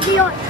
aviões.